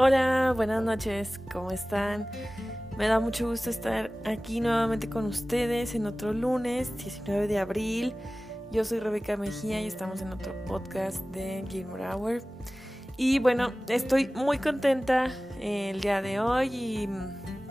Hola, buenas noches, ¿cómo están? Me da mucho gusto estar aquí nuevamente con ustedes en otro lunes, 19 de abril. Yo soy Rebeca Mejía y estamos en otro podcast de Gilmore Hour. Y bueno, estoy muy contenta el día de hoy y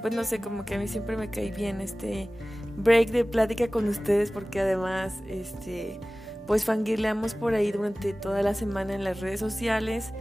pues no sé, como que a mí siempre me cae bien este break de plática con ustedes porque además este pues fangirleamos por ahí durante toda la semana en las redes sociales.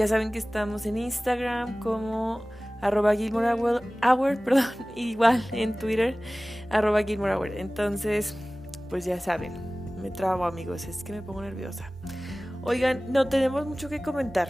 Ya saben que estamos en Instagram como arroba Gilmore Hour, perdón, igual en Twitter, arroba Gilmore Hour. Entonces, pues ya saben, me trabo amigos, es que me pongo nerviosa. Oigan, no tenemos mucho que comentar.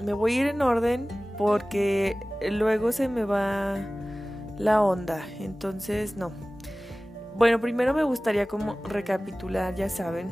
Me voy a ir en orden porque luego se me va la onda. Entonces, no. Bueno, primero me gustaría como recapitular, ya saben,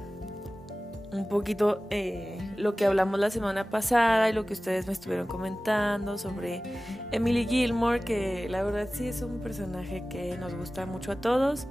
un poquito eh, lo que hablamos la semana pasada y lo que ustedes me estuvieron comentando sobre Emily Gilmore, que la verdad sí es un personaje que nos gusta mucho a todos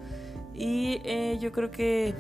y eh, yo creo que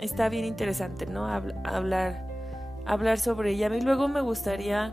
está bien interesante, ¿no? hablar, hablar sobre ella. Mí luego me gustaría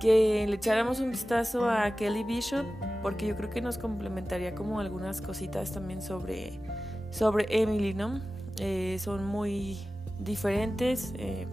que le echáramos un vistazo a Kelly Bishop, porque yo creo que nos complementaría como algunas cositas también sobre, sobre Emily, ¿no? Eh, son muy diferentes, eh,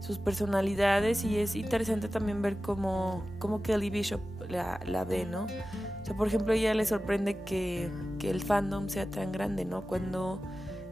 sus personalidades y es interesante también ver cómo, cómo Kelly Bishop la, la, ve, ¿no? O sea, por ejemplo, ella le sorprende que, que el fandom sea tan grande, ¿no? Cuando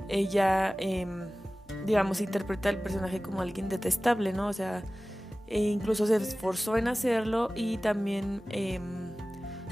ella, em, digamos, interpreta al personaje como alguien detestable, ¿no? O sea, e incluso se esforzó en hacerlo y también... Em,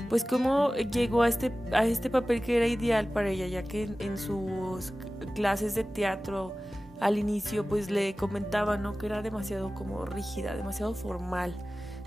pues cómo llegó a este, a este papel que era ideal para ella, ya que en sus clases de teatro al inicio pues le comentaba, ¿no? Que era demasiado como rígida, demasiado formal,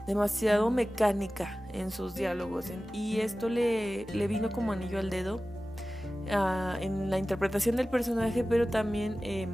demasiado mecánica en sus diálogos. Y esto le, le vino como anillo al dedo uh, en la interpretación del personaje, pero también eh,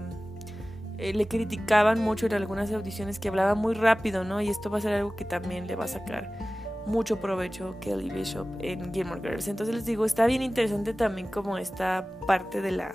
eh, le criticaban mucho en algunas audiciones que hablaba muy rápido, ¿no? Y esto va a ser algo que también le va a sacar mucho provecho Kelly Bishop en Gilmore Girls. Entonces les digo, está bien interesante también como esta parte de la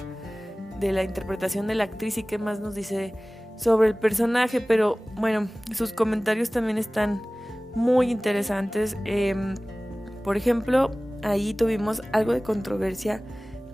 de la interpretación de la actriz y qué más nos dice sobre el personaje, pero bueno, sus comentarios también están muy interesantes. Em, por ejemplo, ahí tuvimos algo de controversia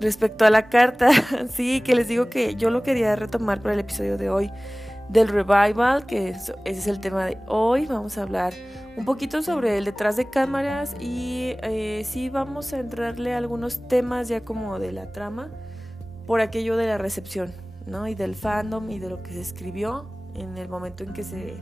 respecto a la carta, sí, que les digo que yo lo quería retomar para el episodio de hoy del revival, que ese es el tema de hoy. Vamos a hablar un poquito sobre el detrás de cámaras y eh, sí vamos a entrarle a algunos temas ya como de la trama por aquello de la recepción, ¿no? Y del fandom y de lo que se escribió en el momento en que se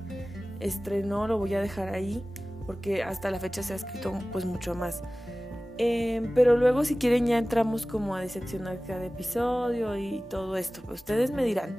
estrenó, lo voy a dejar ahí, porque hasta la fecha se ha escrito pues mucho más. Em, pero luego si quieren ya entramos como a diseccionar cada episodio y todo esto, ustedes me dirán.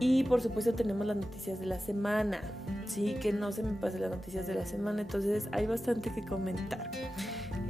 Y por supuesto tenemos las noticias de la semana, sí, que no se me pasen las noticias de la semana, entonces hay bastante que comentar.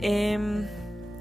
Em,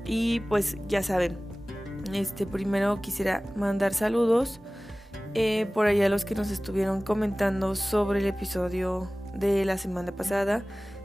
y pues ya saben, este, primero quisiera mandar saludos eh, por allá a los que nos estuvieron comentando sobre el episodio de la semana pasada.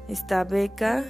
Está Beca,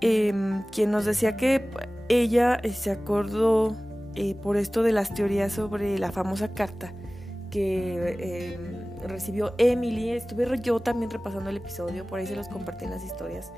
em, quien nos decía que ella eh, se acordó eh, por esto de las teorías sobre la famosa carta que em, recibió Emily. Estuve yo también repasando el episodio, por ahí se los compartí en las historias.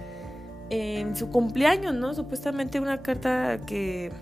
En su cumpleaños, ¿no? Supuestamente una carta que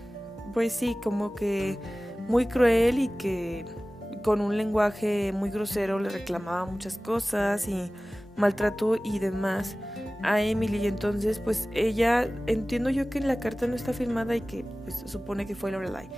pues sí, como que muy cruel y que con un lenguaje muy grosero le reclamaba muchas cosas y maltrató y demás a Emily. Entonces, pues ella, entiendo yo que la carta no está firmada y que pues, supone que fue Lorelai.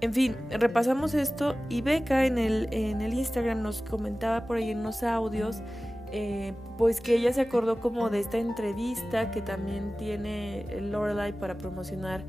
En fin, repasamos esto y Beca en el, en el Instagram nos comentaba por ahí en unos audios, eh, pues que ella se acordó como de esta entrevista que también tiene Lorelai para promocionar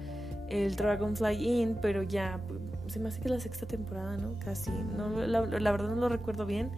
el Dragonfly Inn, pero ya se me hace que la sexta temporada, ¿no? Casi. No, la, verdad no lo recuerdo bien.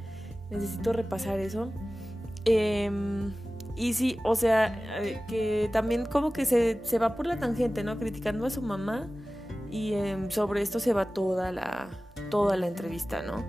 Necesito repasar eso. Em, y sí, o sea, eh, que también como que se, se, va por la tangente, ¿no? Criticando a su mamá. Y em, sobre esto se va toda la, toda la entrevista, ¿no?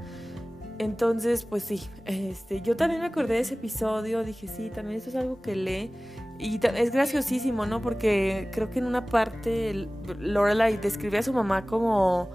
Entonces, pues sí, este, yo también me acordé de ese episodio, dije, sí, también esto es algo que lee. Y es graciosísimo, ¿no? Porque creo que en una parte Lorelai describe a su mamá como,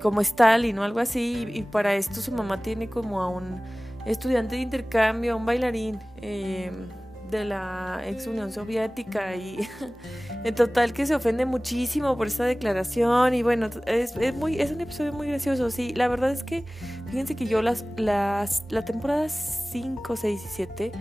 como Stalin o algo así. Y, para esto su mamá tiene como a un estudiante de intercambio, a un bailarín. Eh, de la ex Unión Soviética y en total que se ofende muchísimo por esta declaración y bueno, es, es, muy, es un episodio muy gracioso, sí, la verdad es que fíjense que yo las, las, la temporada 5, 6 y 7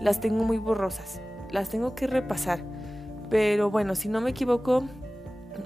las tengo muy borrosas, las tengo que repasar, pero bueno, si no me equivoco,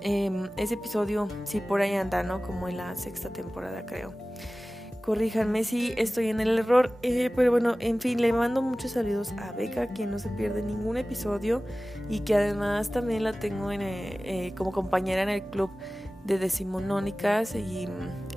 eh, ese episodio sí por ahí anda, ¿no? Como en la sexta temporada creo corríjanme si estoy en el error. Eh, pero bueno, en fin, le mando muchos saludos a Beca, quien no se pierde ningún episodio y que además también la tengo en, eh, eh, como compañera en el club de decimonónicas y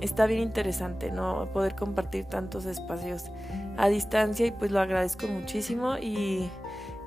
está bien interesante, ¿no? Poder compartir tantos espacios a distancia y pues lo agradezco muchísimo y,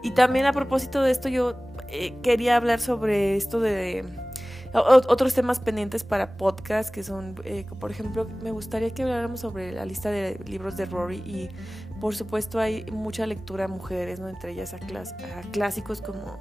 y también a propósito de esto yo quería hablar sobre esto de otros temas pendientes para podcast que son, eh, por ejemplo, me gustaría que habláramos sobre la lista de libros de Rory y por supuesto hay mucha lectura a mujeres, ¿no? Entre ellas a, clásicos como,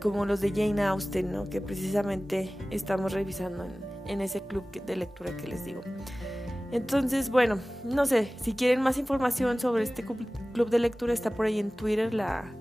como los de Jane Austen, ¿no? Que precisamente estamos revisando en, en ese club de lectura que les digo. Entonces, bueno, no sé, si quieren más información sobre este club de lectura está por ahí en Twitter la,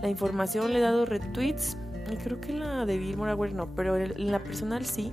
la información, le he dado retweets creo que la de Bill Moraware no, pero en la personal sí.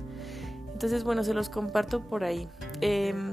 Entonces, bueno, se los comparto por ahí. Em,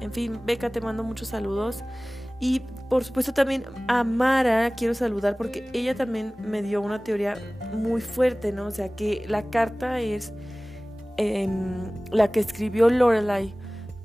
en fin, Beca, te mando muchos saludos. Y por supuesto también a Mara quiero saludar porque ella también me dio una teoría muy fuerte, ¿no? O sea, que la carta es em, la que escribió Lorelai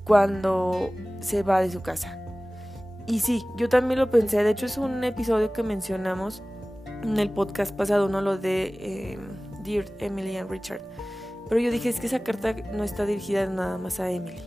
cuando se va de su casa. Y sí, yo también lo pensé. De hecho, es un episodio que mencionamos en el podcast pasado, ¿no? Lo de eh, Dear Emily and Richard. Pero yo dije, es que esa carta no está dirigida nada más a Emily.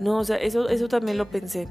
No, o sea, eso, eso también lo pensé.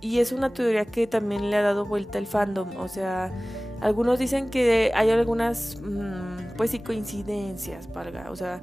Y es una teoría que también le ha dado vuelta el fandom. O sea, algunos dicen que hay algunas, mm, pues sí, coincidencias, valga. O sea,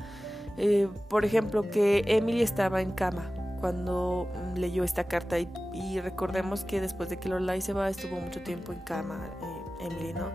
eh, por ejemplo, que Emily estaba en cama cuando mm, leyó esta carta y, recordemos que después de que Lorelai se va estuvo mucho tiempo en cama eh, Emily, ¿no?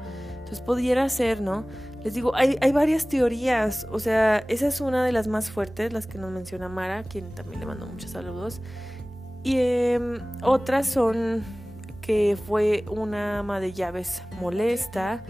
Entonces pudiera ser, ¿no? Les digo, hay, hay varias teorías, o sea, esa es una de las más fuertes, las que nos menciona Mara, quien también le mando muchos saludos. Y em, otras son que fue una ama de llaves molesta,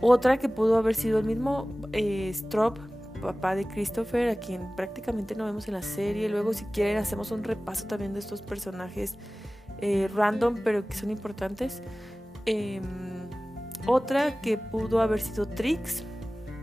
otra que pudo haber sido el mismo eh, Strop, papá de Christopher, a quien prácticamente no vemos en la serie. Luego, si quieren, hacemos un repaso también de estos personajes eh, random, pero que son importantes. Eh, otra que pudo haber sido Trix,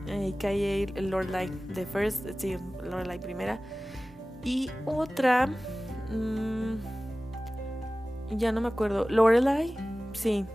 eh, que hay el Lorelai de First, sí, Lorelai primera. Y otra, mm, ya no me acuerdo, Lorelai, sí,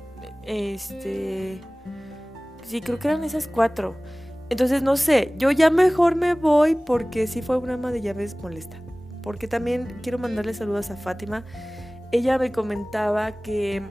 este, sí, creo que eran esas cuatro. Entonces, no sé, yo ya mejor me voy porque sí fue una ama de llaves molesta. Porque también quiero mandarle saludos a Fátima. Ella me comentaba que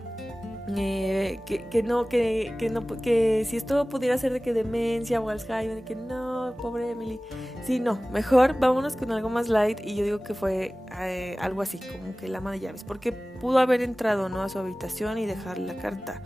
eh, que, no, que, que, no, que si esto pudiera ser de que demencia o Alzheimer, que no, pobre Emily. Sí, no, mejor vámonos con algo más light y yo digo que fue eh, algo así, como que el ama de llaves, porque pudo haber entrado ¿no? a su habitación y dejarle la carta.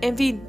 En fin,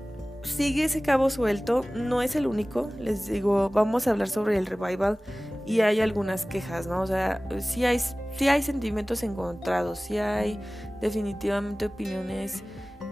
sigue ese cabo suelto, no es el único, les digo, vamos a hablar sobre el revival y hay algunas quejas, ¿no? O sea, sí hay, sí hay sentimientos encontrados, sí hay definitivamente opiniones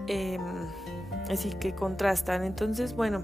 Em, así que contrastan. Entonces, bueno,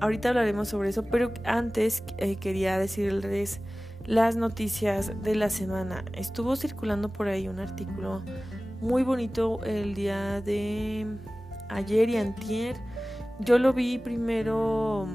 ahorita hablaremos sobre eso, pero antes eh, quería decirles las noticias de la semana. Estuvo circulando por ahí un artículo muy bonito el día de ayer y antier. Yo lo vi primero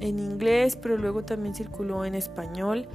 en inglés, pero luego también circuló en español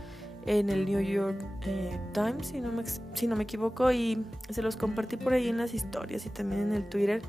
en el New York eh, Times, si no, me, si no me equivoco, y se los compartí por ahí en las historias y también en el Twitter.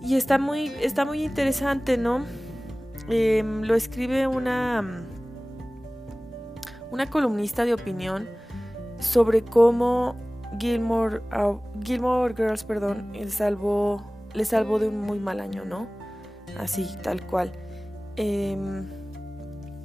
Y está muy, está muy interesante, ¿no? Em, lo escribe una, una columnista de opinión sobre cómo Gilmore, uh, Gilmore Girls, perdón, le salvó, le salvó de un muy mal año, ¿no? Así, tal cual. Eh,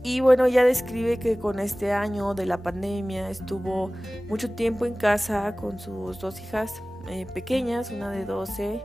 y bueno, ella describe que con este año de la pandemia estuvo mucho tiempo en casa con sus dos hijas eh, pequeñas, una de 12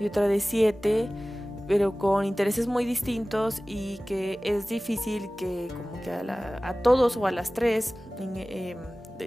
y otra de 7, pero con intereses muy distintos y que es difícil que como que a, todos o a las tres, em,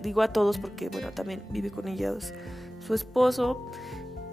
digo a todos porque bueno, también vive con ellas su esposo,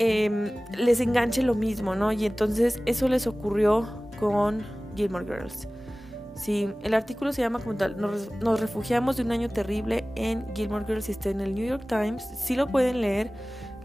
em, les enganche lo mismo, ¿no? Y entonces eso les ocurrió con Gilmore Girls. Sí, el artículo se llama como tal, nos, refugiamos de un año terrible en Gilmore Girls está en el New York Times. Sí lo pueden leer.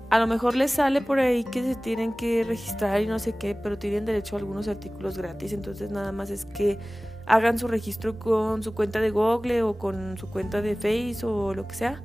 A lo mejor les sale por ahí que se tienen que registrar y no sé qué, pero tienen derecho a algunos artículos gratis. Entonces nada más es que hagan su registro con su cuenta de Google o con su cuenta de Face o lo que sea.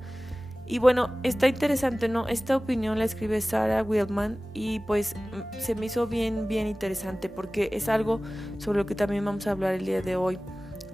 Y bueno, está interesante, ¿no? Esta opinión la escribe Sarah Wildman y pues mm, se me hizo bien, bien interesante porque es algo sobre lo que también vamos a hablar el día de hoy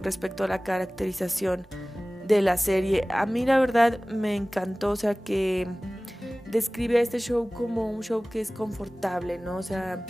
respecto a la caracterización de la serie. A mí la verdad me encantó, o sea que describe a este show como un show que es confortable, ¿no? O sea,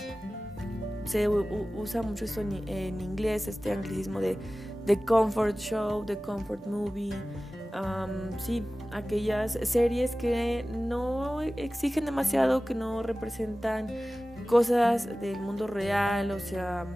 se usa mucho esto en, inglés, este anglicismo de, de comfort show, de comfort movie sí, aquellas series que no exigen demasiado, que no representan cosas del mundo real, o sea,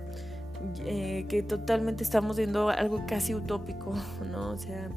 eh, que totalmente estamos viendo algo casi utópico, ¿no? O sea,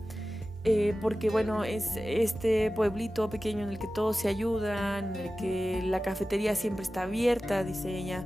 eh, porque bueno, es este pueblito pequeño en el que todos se ayudan, en el que la cafetería siempre está abierta, dice ella,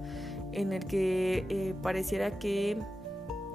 en el que eh, pareciera que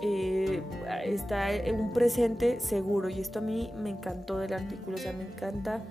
eh, está un presente seguro y esto a mí me encantó del artículo, o sea, me encanta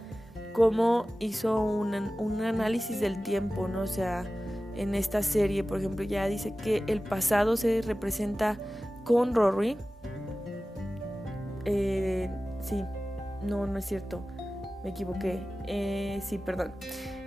cómo hizo un, un análisis del tiempo, ¿no? O sea, en esta serie, por ejemplo, ya dice que el pasado se representa con Rory. Eh, sí, no, no es cierto, me equivoqué. Eh, sí, perdón.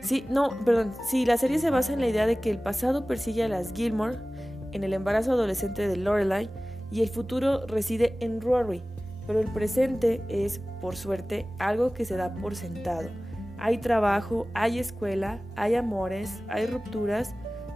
Sí, no, perdón. Sí, la serie se basa en la idea de que el pasado persigue a las Gilmore en el embarazo adolescente de Lorelai y el futuro reside en Rory, pero el presente es, por suerte, algo que se da por sentado. Hay trabajo, hay escuela, hay amores, hay rupturas.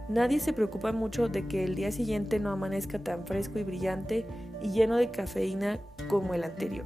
Nadie se preocupa mucho de que el día siguiente no amanezca tan fresco y brillante y lleno de cafeína como el anterior.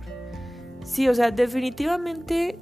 Sí, o sea, definitivamente...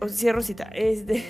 O cierro cita. Es de...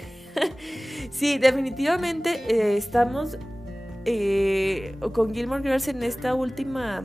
sí, definitivamente eh, estamos eh, con Gilmore Girls en esta última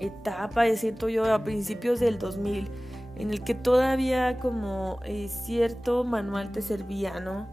etapa, siento yo, a principios del 2000, en el que todavía como eh, cierto manual te servía, ¿no?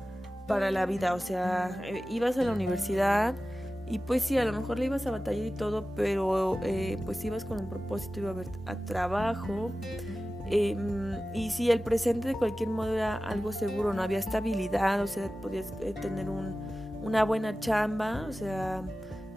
Para la vida, o sea, eh, ibas a la universidad y pues sí, a lo mejor le ibas a batallar y todo, pero pues ibas con un propósito, iba a ver a trabajo. Em, y sí, el presente de cualquier modo era algo seguro, no había estabilidad, o sea, podías tener un, una buena chamba, o sea,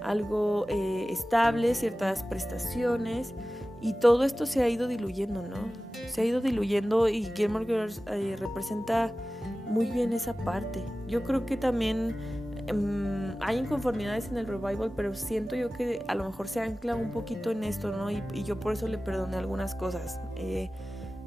algo eh, estable, ciertas prestaciones y todo esto se ha ido diluyendo, ¿no? Se ha ido diluyendo y Gilmore Girls eh, representa muy bien esa parte. Yo creo que también em, hay inconformidades en el revival, pero siento yo que a lo mejor se ancla un poquito en esto, ¿no? Y, yo por eso le perdoné algunas cosas. Eh,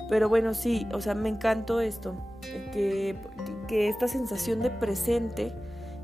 pero bueno, sí, o sea, me encantó esto, que, que esta sensación de presente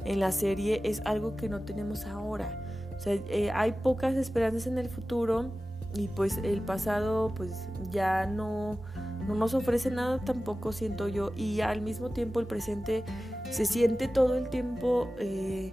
en la serie es algo que no tenemos ahora. O sea, eh, hay pocas esperanzas en el futuro y pues el pasado pues ya no, no nos ofrece nada tampoco, siento yo. Y al mismo tiempo el presente se siente todo el tiempo... Eh,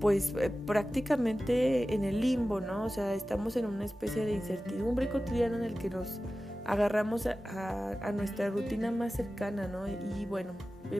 pues eh, prácticamente en el limbo, ¿no? O sea, estamos en una especie de incertidumbre cotidiana en el que nos agarramos a, nuestra rutina más cercana, ¿no? Y, bueno,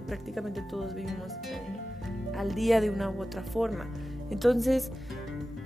prácticamente todos vivimos al día de una u otra forma. Entonces,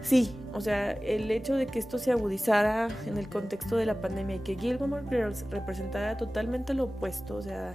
sí, o sea, el hecho de que esto se agudizara en el contexto de la pandemia y que Gilmore Girls representara totalmente lo opuesto, o sea,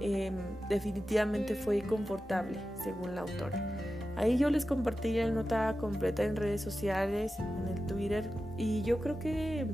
em, definitivamente fue confortable, según la autora. Ahí yo les compartí la nota completa en redes sociales, en el Twitter, y yo creo que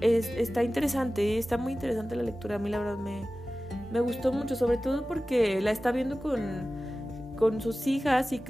está interesante, está muy interesante la lectura. A mí la verdad me, me gustó mucho, sobre todo porque la está viendo con con sus hijas y,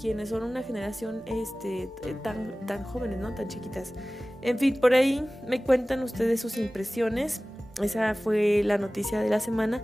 quienes son una generación este, tan, tan jóvenes, ¿no? Tan chiquitas. En fin, por ahí me cuentan ustedes sus impresiones. Esa fue la noticia de la semana.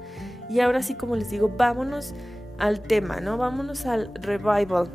Y ahora sí, como les digo, vámonos al tema, ¿no? Vámonos al revival.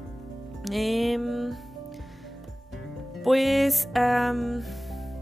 Em, pues,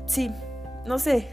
sí, no sé.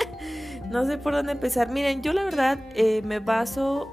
no sé por dónde empezar. Miren, yo la verdad eh, me baso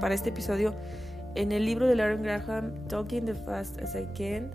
para este episodio en el libro de Lauren Graham, Talking the Fast as I Can.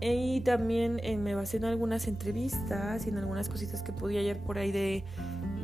Y también eh, me basé en algunas entrevistas y en algunas cositas que podía hallar por ahí de,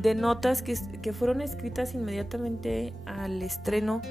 de notas que, que, fueron escritas inmediatamente al estreno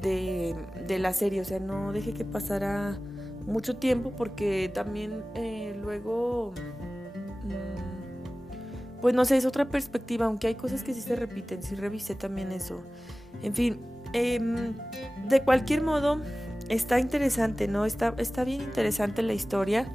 de, de la serie, o sea, no deje que pasara mucho tiempo porque también eh, luego, mm, pues no sé, es otra perspectiva, aunque hay cosas que sí se repiten, sí revisé también eso. En fin, em, de cualquier modo, está interesante, ¿no? Está, está bien interesante la historia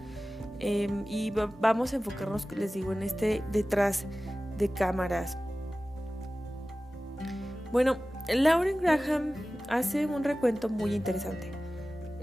em, y vamos a enfocarnos, les digo, en este detrás de cámaras. Bueno, Lauren Graham hace un recuento muy interesante.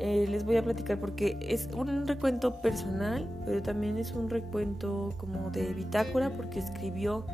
Eh, les voy a platicar porque es un recuento personal, pero también es un recuento como de bitácora porque escribió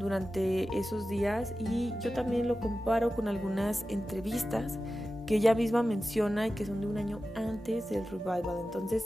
durante esos días y yo también lo comparo con algunas entrevistas que ella misma menciona y que son de un año antes del revival. Entonces,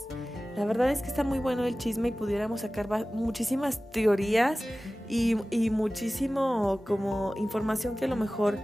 la verdad es que está muy bueno el chisme y pudiéramos sacar muchísimas teorías y, y muchísimo como información que a lo mejor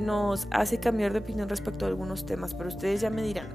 nos hace cambiar de opinión respecto a algunos temas, pero ustedes ya me dirán.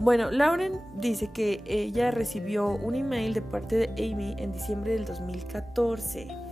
Bueno, Lauren dice que ella recibió un email de parte de Amy en diciembre del 2014.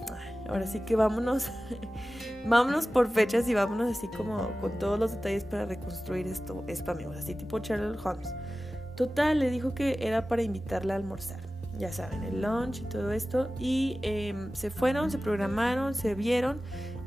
Ahora sí que vámonos, vámonos por fechas y vámonos así como con todos los detalles para reconstruir esto, esto amigos, así tipo Sherlock Holmes. Total, le dijo que era para invitarla a almorzar. Ya saben, el lunch y todo esto. Y em, se fueron, se programaron, se vieron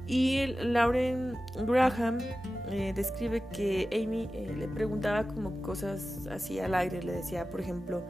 y Lauren Graham eh, describe que Amy eh, le preguntaba como cosas así al aire, le decía, por ejemplo,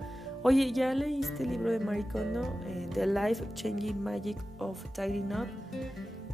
oye, ¿ya leíste el libro de Marie Kondo, eh, The Life Changing Magic of Tidying Up?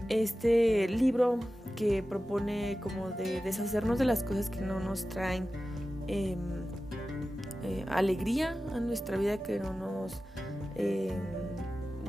Este libro que propone como de deshacernos de las cosas que no nos traen em, alegría a nuestra vida, que no nos em,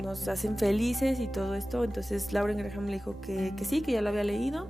nos hacen felices y todo esto. Entonces Lauren Graham le dijo que, sí, que ya lo había leído.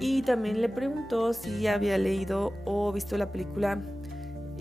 Y también le preguntó si había leído o visto la película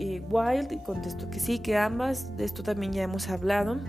eh, Wild y contestó que sí, que ambas. De esto también ya hemos hablado.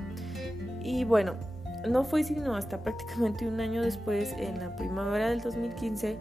Y bueno, no fue sino hasta prácticamente un año después, en la primavera del 2015,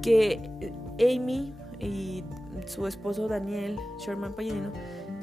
que Amy y su esposo Daniel Sherman Palladino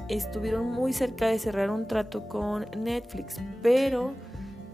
estuvieron muy cerca de cerrar un trato con Netflix, pero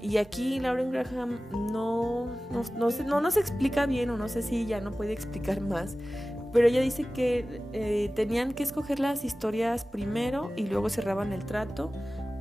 y aquí Lauren Graham no, no, no, nos explica bien o no sé si ya no puede explicar más, pero ella dice que eh, tenían que escoger las historias primero y luego cerraban el trato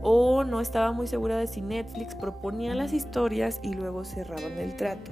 o no estaba muy segura de si Netflix proponía las historias y luego cerraban el trato.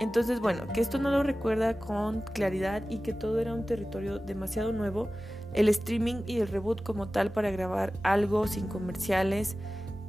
Entonces, bueno, que esto no lo recuerda con claridad y que todo era un territorio demasiado nuevo el streaming y el reboot como tal para grabar algo sin comerciales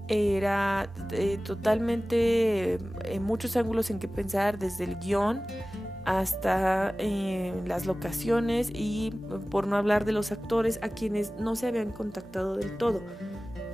era eh, totalmente en eh, muchos ángulos en que pensar, desde el guion hasta eh, las locaciones y por no hablar de los actores a quienes no se habían contactado del todo.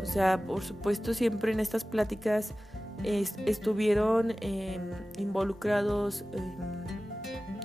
O sea, por supuesto siempre en estas pláticas estuvieron em, involucrados, em,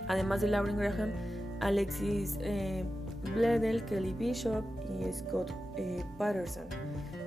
además de Lauren Graham, Alexis Bledel, Kelly Bishop y Scott eh, Patterson.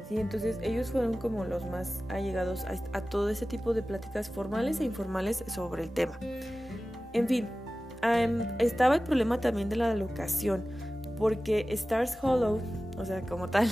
¿Sí? Entonces ellos fueron como los más allegados a, todo ese tipo de pláticas formales e informales sobre el tema. En fin, estaba el problema también de la locación, porque Stars Hollow, o sea, como tal,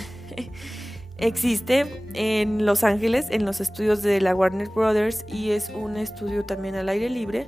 existe en Los Ángeles, en los estudios de la Warner Brothers, y es un estudio también al aire libre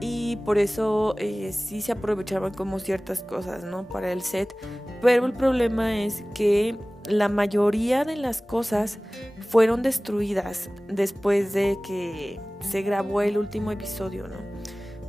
y por eso eh, sí se aprovechaban como ciertas cosas, ¿no? Para el set. Pero el problema es que la mayoría de las cosas fueron destruidas después de que se grabó el último episodio, ¿no?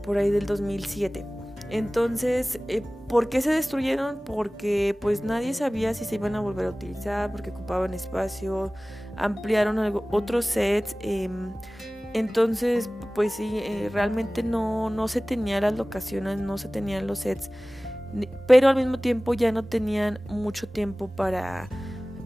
Por ahí del 2007. Entonces, eh, ¿por qué se destruyeron? Porque pues nadie sabía si se iban a volver a utilizar, porque ocupaban espacio, ampliaron otros sets. Em, entonces, pues sí, eh, realmente no, no se tenían las locaciones, no se tenían los sets, pero al mismo tiempo ya no tenían mucho tiempo para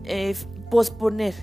eh, posponer,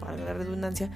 para la redundancia,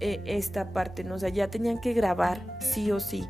eh, esta parte, ¿no? O sea, ya tenían que grabar sí o sí.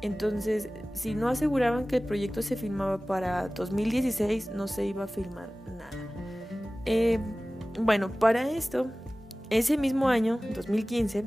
Entonces, si no aseguraban que el proyecto se filmaba para 2016, no se iba a filmar nada. bueno, para esto, ese mismo año, 2015,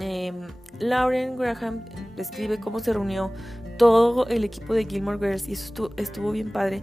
Em, Lauren Graham describe cómo se reunió todo el equipo de Gilmore Girls y eso estuvo, bien padre.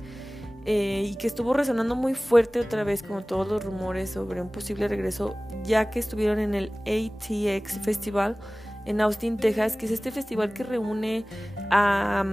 Eh, y que estuvo resonando muy fuerte otra vez como todos los rumores sobre un posible regreso ya que estuvieron en el ATX Festival en Austin, Texas, que es este festival que reúne a,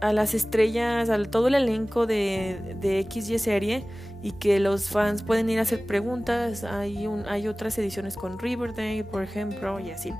a las estrellas, a todo el elenco de, de XY serie y que los fans pueden ir a hacer preguntas. Hay, un, hay otras ediciones con Riverdale, por ejemplo, y así.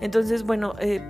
Entonces, bueno, eh,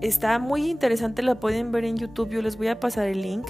está muy interesante, la pueden ver en YouTube, yo les voy a pasar el link.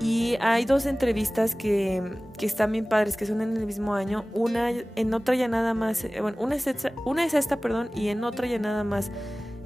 Y hay dos entrevistas que, que, están bien padres, que son en el mismo año. Una, en otra ya nada más, eh, bueno, una es, esta, una es esta, perdón, y en otra ya nada más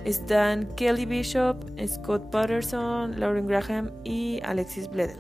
están Kelly Bishop, Scott Patterson, Lauren Graham y Alexis Bledel.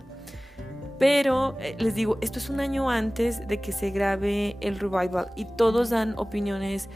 Pero eh, les digo, esto es un año antes de que se grabe el revival y todos dan opiniones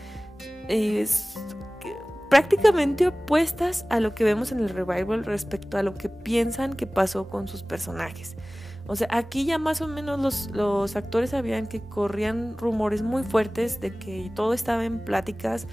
prácticamente opuestas a lo que vemos en el revival respecto a lo que piensan que pasó con sus personajes. O sea, aquí ya más o menos los, los actores sabían que corrían rumores muy fuertes de que todo estaba en pláticas,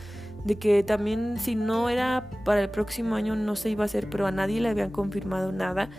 de que también si no era para el próximo año no se iba a hacer, pero a nadie le habían confirmado nada.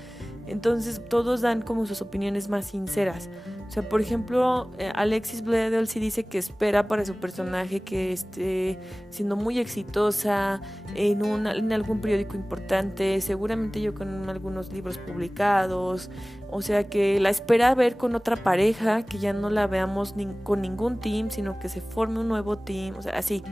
Entonces todos dan como sus opiniones más sinceras. O sea, por ejemplo, eh, Alexis Bledel sí dice que espera para su personaje que esté siendo muy exitosa en, en algún periódico importante, seguramente yo con algunos libros publicados. O sea, que la espera ver con otra pareja, que ya no la veamos con ningún team, sino que se forme un nuevo team. O sea, así.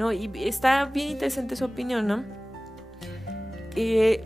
¿no? Y está bien interesante su opinión, ¿no? Eh,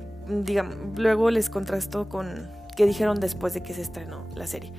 luego les contrasto con qué dijeron después de que se estrenó la serie.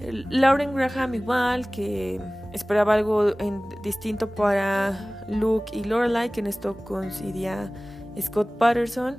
Lauren Graham igual, que esperaba algo distinto para Luke y Lorelai, que en esto coincidía Scott Patterson.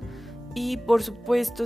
Y por supuesto,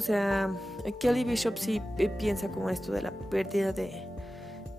Kelly Bishop sí piensa como esto de la pérdida de,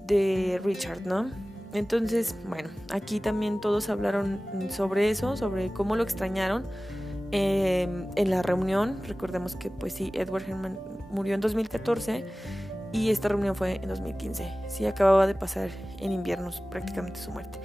de Richard, ¿no? Entonces, bueno, aquí también todos hablaron sobre eso, sobre cómo lo extrañaron. Em, en la reunión. Recordemos que pues sí, Edward Herman murió en 2014 y esta reunión fue en 2015. Sí, acababa de pasar en inviernos prácticamente su muerte.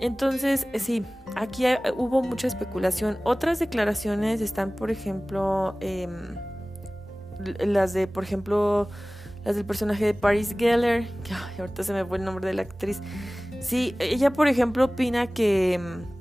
Entonces, eh, sí, aquí hubo mucha especulación. Otras declaraciones están, por ejemplo, em, las de, por ejemplo, las del personaje de Paris Geller, que ahorita se me fue el nombre de la actriz. Sí, ella, por ejemplo, opina que em,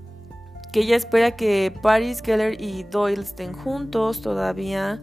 que ella espera que Paris, Geller y Doyle estén juntos todavía,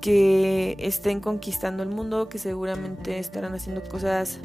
que estén conquistando el mundo, que seguramente estarán haciendo cosas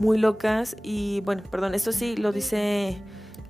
muy locas y bueno, perdón, esto sí lo dice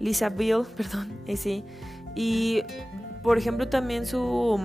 Lisa Bill, perdón, y sí. Y por ejemplo también su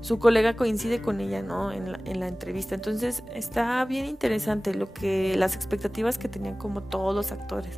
su colega coincide con ella, ¿no? En la, en la entrevista. Entonces está bien interesante lo que las expectativas que tenían como todos los actores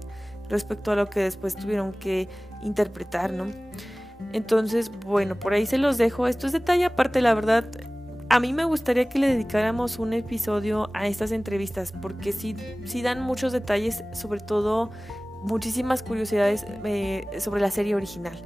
respecto a lo que después tuvieron que interpretar, ¿no? Entonces, bueno, por ahí se los dejo. Esto es detalle aparte, la verdad. A mí me gustaría que le dedicáramos un episodio a estas entrevistas, porque sí, sí dan muchos detalles, sobre todo muchísimas curiosidades eh, sobre la serie original.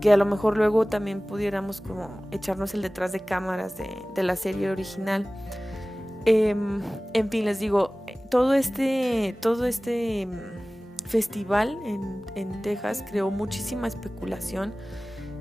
Que a lo mejor luego también pudiéramos como echarnos el detrás de cámaras de, la serie original. Em, en fin, les digo, todo este, todo este festival en, en Texas creó muchísima especulación.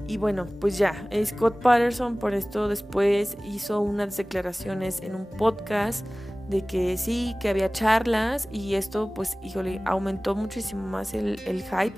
Y bueno, pues ya, Scott Patterson por esto después hizo unas declaraciones en un podcast de que sí, que había charlas y esto pues, híjole, aumentó muchísimo más el, el hype.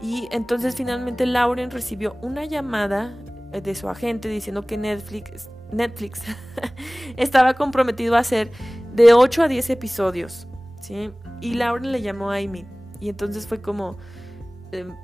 Y entonces finalmente Lauren recibió una llamada eh, de su agente diciendo que Netflix, Netflix estaba comprometido a hacer de 8 a 10 episodios. ¿sí? Y Lauren le llamó a Amy y entonces fue como,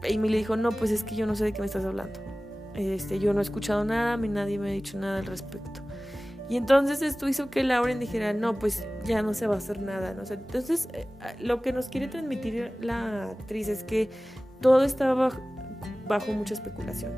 Amy le dijo, no, pues es que yo no sé de qué me estás hablando. Este, yo no he escuchado nada, ni nadie me ha dicho nada al respecto. Y entonces esto hizo que Lauren dijera, no, pues ya no se va a hacer nada. ¿no? entonces, eh, lo que nos quiere transmitir la actriz es que todo estaba bajo, mucha especulación.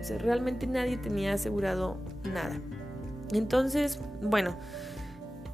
O sea, realmente nadie tenía asegurado nada. Entonces, bueno,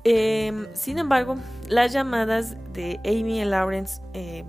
em, sin embargo, las llamadas de Amy y Lawrence eh,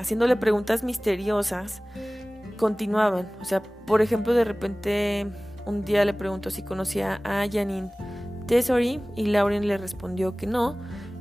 haciéndole preguntas misteriosas, continuaban. O sea, por ejemplo, de repente un día le preguntó si conocía a Janine Tesori y Lauren le respondió que no,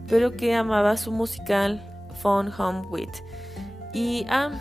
pero que amaba su musical Phone Home With. Y ah,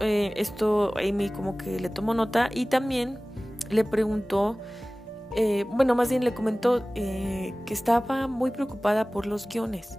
eh, esto Amy como que le tomó nota y también le preguntó, eh, bueno, más bien le comentó eh, que estaba muy preocupada por los guiones,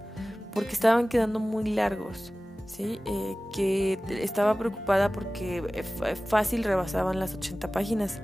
porque estaban quedando muy largos. ¿Sí? Eh, que estaba preocupada porque fácil rebasaban las 80 páginas,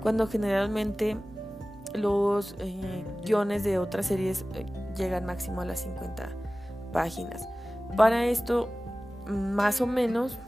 cuando generalmente los eh, guiones de otras series eh, llegan máximo a las 50 páginas. Para esto, más o menos,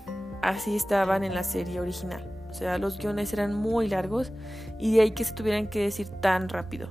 así estaban en la serie original. O sea, los guiones eran muy largos y de ahí que se tuvieran que decir tan rápido,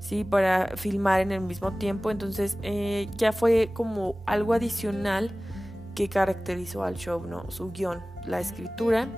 ¿sí? Para filmar en el mismo tiempo. Entonces, eh, ya fue como algo adicional que caracterizó al show, ¿no? Su guion, la escritura.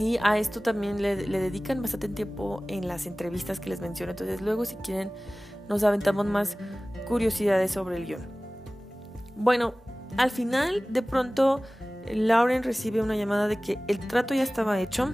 Y a esto también le, le dedican bastante tiempo en las entrevistas que les menciono. Entonces, luego, si quieren, nos aventamos más curiosidades sobre el guion. Bueno, al final, de pronto Lauren recibe una llamada de que el trato ya estaba hecho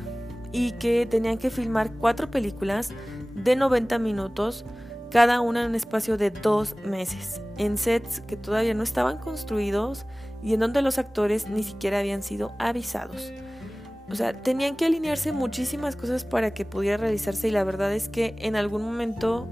y que tenían que filmar cuatro películas de 90 minutos, cada una en un espacio de dos meses, en sets que todavía no estaban construidos y en donde los actores ni siquiera habían sido avisados. O sea, tenían que alinearse muchísimas cosas para que pudiera realizarse y la verdad es que en algún momento,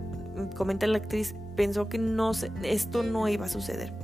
comenta la actriz, pensó que no, esto no iba a suceder.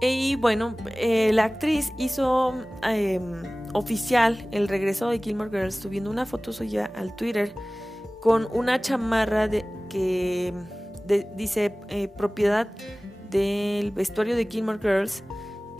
Y bueno, eh, la actriz hizo em, oficial el regreso de Gilmore Girls subiendo una foto suya al Twitter con una chamarra de, que dice eh, propiedad del vestuario de Gilmore Girls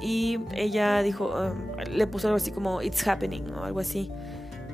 y ella dijo, em, le puso algo así como It's happening o algo así.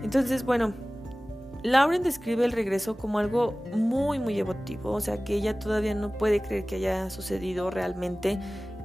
Entonces, bueno, Lauren describe el regreso como algo muy, muy emotivo, o sea que ella todavía no puede creer que haya sucedido realmente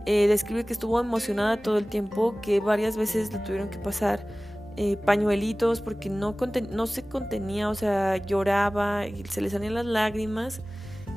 eh, describe que estuvo emocionada todo el tiempo, que varias veces le tuvieron que pasar eh, pañuelitos porque no, no se contenía, o sea, lloraba, y se le salían las lágrimas.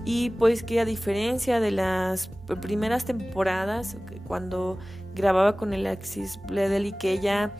Y pues que a diferencia de las primeras temporadas, cuando grababa con el Alexis Bledel y que ella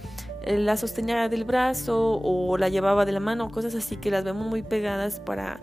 eh, la sostenía del brazo o la llevaba de la mano, cosas así que las vemos muy pegadas para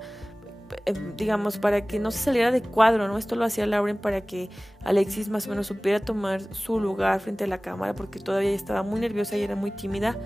eh, digamos, para que no se saliera de cuadro, ¿no? Esto lo hacía Lauren para que Alexis más o menos supiera tomar su lugar frente a la cámara porque todavía estaba muy nerviosa y era muy tímida.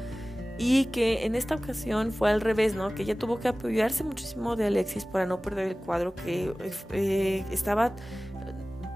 Y que en esta ocasión fue al revés, ¿no? Que ella tuvo que apoyarse muchísimo de Alexis para no perder el cuadro, que eh, estaba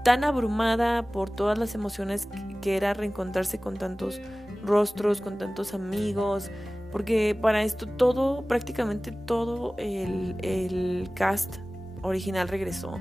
tan abrumada por todas las emociones que era reencontrarse con tantos rostros, con tantos amigos, porque para esto todo, prácticamente todo el, cast original regresó,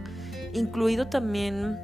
incluido también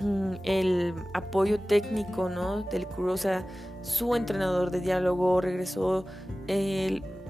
mm, el apoyo técnico ¿no? del crew, o sea, su entrenador de diálogo regresó,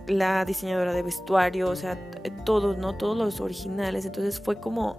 la diseñadora de vestuario, o sea, todos, ¿no? Todos los originales. Entonces fue como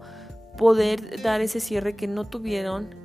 poder dar ese cierre que no tuvieron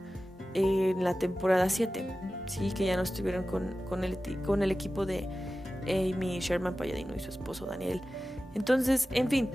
en la temporada 7, ¿sí? Que ya no estuvieron con, con, el, con el equipo de Amy Sherman Palladino y su esposo Daniel. Entonces, en fin,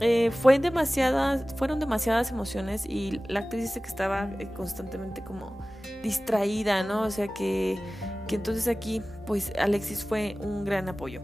eh, fue demasiadas, fueron demasiadas emociones y la actriz dice que estaba eh, constantemente como distraída, ¿no? O sea que, que entonces aquí, pues Alexis fue un gran apoyo.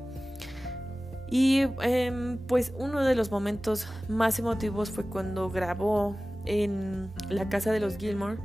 Y em, pues uno de los momentos más emotivos fue cuando grabó en la casa de los Gilmore.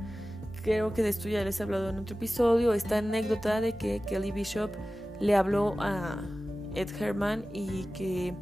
Creo que de esto ya les he hablado en otro episodio. Esta anécdota de que Kelly Bishop le habló a Ed Herman y que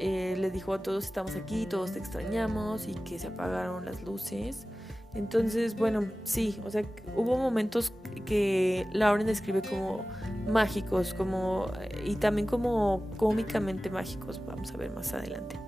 eh, le dijo a todos estamos aquí, todos te extrañamos y que se apagaron las luces. Entonces, bueno, sí, o sea, hubo momentos que Lauren describe como mágicos, como y también como cómicamente mágicos, vamos a ver más adelante.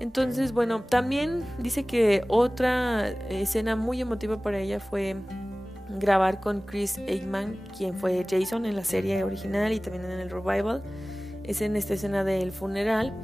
Entonces, bueno, también dice que otra escena muy emotiva para ella fue grabar con Chris Eggman, quien fue Jason en la serie original y también en el revival. Es en esta escena del funeral.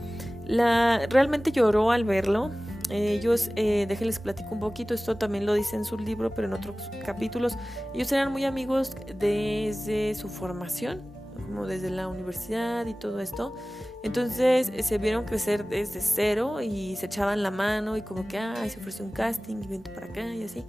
La, realmente lloró al verlo. Ellos, eh, déjenles platico un poquito, esto también lo dice en su libro, pero en otros capítulos. Ellos eran muy amigos desde su formación, como desde la universidad y todo esto. Entonces eh, se vieron crecer desde cero y se echaban la mano y como que, ay, se ofreció un casting y vente para acá y así.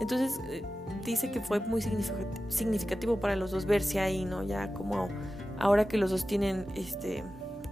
Entonces eh, dice que fue muy significativo para los dos verse ahí, ¿no? Ya como ahora que los dos tienen este,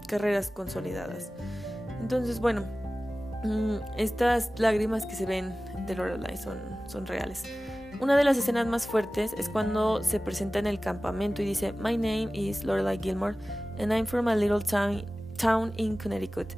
carreras consolidadas. Entonces, bueno, mm, estas lágrimas que se ven de Lorelai son, son reales. Una de las escenas más fuertes es cuando se presenta en el campamento y dice, My name is Lorelai Gilmore and I'm from a little town, town in Connecticut.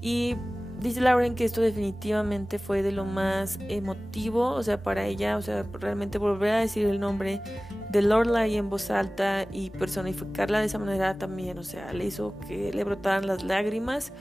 Y dice Lauren que esto definitivamente fue de lo más emotivo, o sea, para ella, o sea, realmente volver a decir el nombre de Lorelai en voz alta y personificarla de esa manera también, o sea, le hizo que le brotaran las lágrimas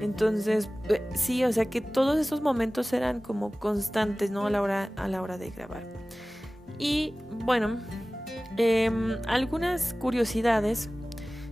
Entonces, eh, sí, o sea que todos esos momentos eran como constantes, ¿no? A la hora, a la hora de grabar. Y bueno, em, algunas curiosidades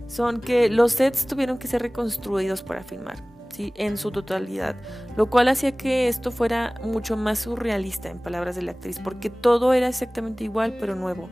son que los sets tuvieron que ser reconstruidos para filmar en su totalidad, lo cual hacía que esto fuera mucho más surrealista en palabras de la actriz, porque todo era exactamente igual pero nuevo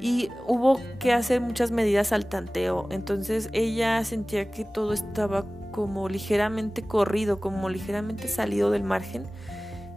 y hubo que hacer muchas medidas al tanteo, entonces ella sentía que todo estaba como ligeramente corrido, como ligeramente salido del margen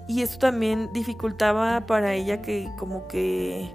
y esto también dificultaba para ella que como que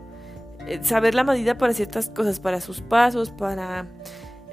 eh, saber la medida para ciertas cosas, para sus pasos, para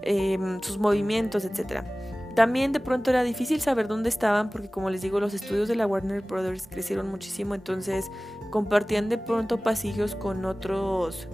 em, sus movimientos, etcétera. También de pronto era difícil saber dónde estaban porque como les digo los estudios de la Warner Brothers crecieron muchísimo entonces compartían de pronto pasillos con otros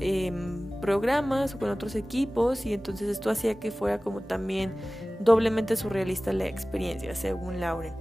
em, programas o con otros equipos y entonces esto hacía que fuera como también doblemente surrealista la experiencia según Lauren.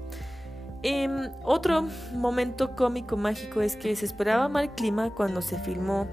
Em, otro momento cómico mágico es que se esperaba mal clima cuando se filmó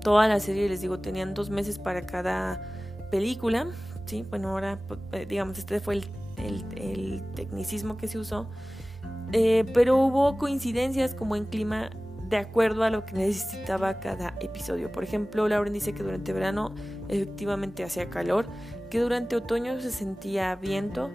toda la serie, les digo, tenían dos meses para cada película ¿sí? Bueno, ahora, eh, digamos, este fue el, tecnicismo que se usó, eh, pero hubo coincidencias como en clima de acuerdo a lo que necesitaba cada episodio. Por ejemplo, Lauren dice que durante verano efectivamente hacía calor, que durante otoño se sentía viento,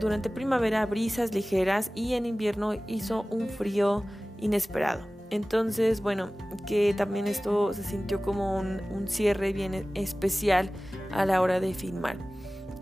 durante primavera brisas ligeras y en invierno hizo un frío inesperado. Entonces, bueno, que también esto se sintió como un, un cierre bien especial a la hora de filmar.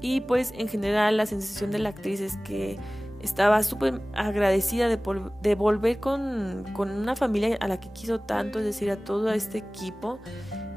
Y pues en general la sensación de la actriz es que estaba súper agradecida de, volver con, con, una familia a la que quiso tanto, es decir, a todo este equipo,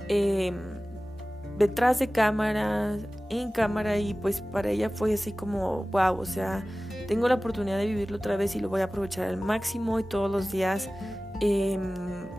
em, detrás de cámara, en cámara, y pues para ella fue así como, wow, o sea, tengo la oportunidad de vivirlo otra vez y lo voy a aprovechar al máximo y todos los días em,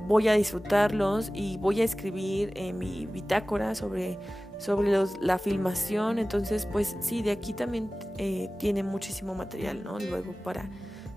voy a disfrutarlos y voy a escribir en mi bitácora sobre sobre la filmación. Entonces, pues sí, de aquí también eh, tiene muchísimo material, ¿no? Luego para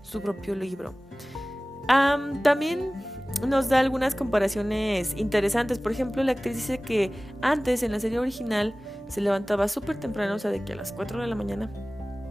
su propio libro. también nos da algunas comparaciones interesantes. Por ejemplo, la actriz dice que antes en la serie original se levantaba súper temprano, o sea, de que a las 4 de la mañana,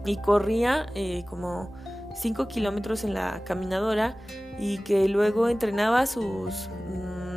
y corría eh, como 5 kilómetros en la caminadora y que luego entrenaba sus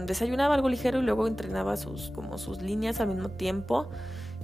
desayunaba algo ligero y luego entrenaba sus, como sus líneas al mismo tiempo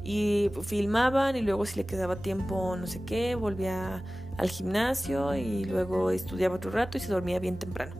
y filmaban y luego si le quedaba tiempo no sé qué, volvía al gimnasio y luego estudiaba otro rato y se dormía bien temprano.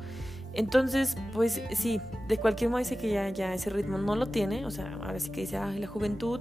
Entonces, pues sí, de cualquier modo dice que ya, ya ese ritmo no lo tiene, o sea, ahora sí que dice, la juventud,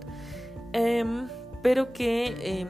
em, pero que em,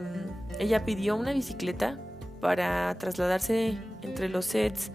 ella pidió una bicicleta para trasladarse entre los sets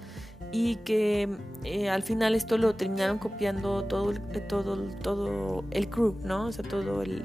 y que eh, al final esto lo terminaron copiando todo el, eh, todo todo el crew no o sea todo el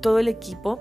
todo el equipo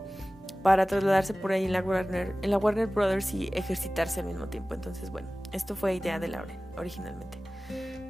para trasladarse por ahí en la Warner en la Warner Brothers y ejercitarse al mismo tiempo. Entonces bueno esto fue idea de Lauren originalmente.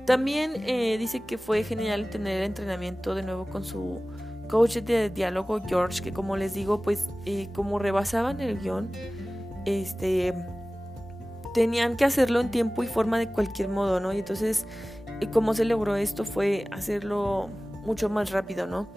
También eh, dice que fue genial tener entrenamiento de nuevo con su coach de diálogo George que como les digo pues como rebasaban el guion este tenían que hacerlo en tiempo y forma de cualquier modo, ¿no? Y entonces, eh, cómo se logró esto fue hacerlo mucho más rápido, ¿no?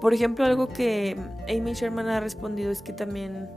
Por ejemplo, algo que Amy Sherman ha respondido es que también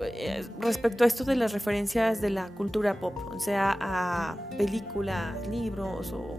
eh, respecto a esto de las referencias de la cultura pop, o sea, a películas, libros o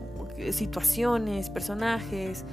situaciones, personajes,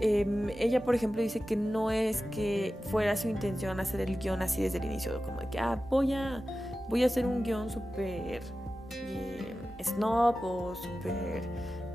em, ella, por ejemplo, dice que no es que fuera su intención hacer el guion así desde el inicio, como de que, ah, voy a voy a hacer un guion súper eh, snob o súper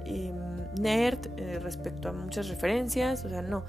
em, nerd eh, respecto a muchas referencias, o sea, no,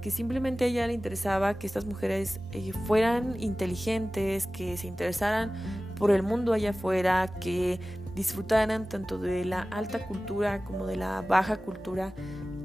que simplemente a ella le interesaba que estas mujeres eh, fueran inteligentes, que se interesaran por el mundo allá afuera, que disfrutaran tanto de la alta cultura como de la baja cultura,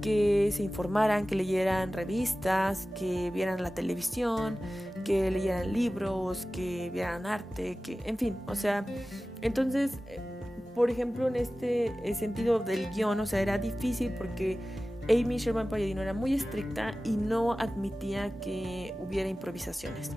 que se informaran, que leyeran revistas, que vieran la televisión, que leyeran libros, que vieran arte, que, en fin, o sea, entonces, eh, por ejemplo, en este sentido del guion, o sea, era difícil porque Amy Sherman Palladino era muy estricta y no admitía que hubiera improvisaciones.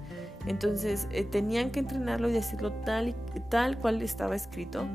Entonces, eh, tenían que entrenarlo y decirlo tal, y, tal cual estaba escrito.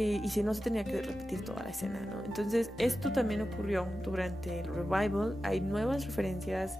Y si no, se tenía que repetir toda la escena, ¿no? Entonces, esto también ocurrió durante el revival. Hay nuevas referencias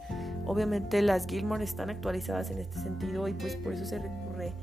Obviamente las Gilmore están actualizadas en este sentido y pues por eso se recurre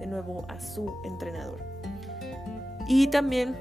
de nuevo a su entrenador. Y también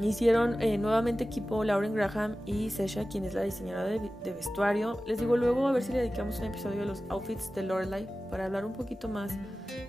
hicieron eh, nuevamente equipo Lauren Graham y Sesha, quien es la diseñadora de, vestuario. Les digo luego a ver si le dedicamos un episodio de los outfits de Lorelai para hablar un poquito más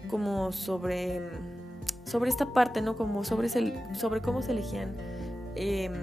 como sobre, sobre esta parte, ¿no? Como sobre, sobre cómo se elegían. Em,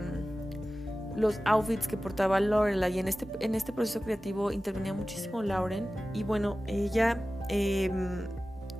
los outfits que portaba Lorelai. En este, en este proceso creativo intervenía muchísimo Lauren. Y bueno, ella em,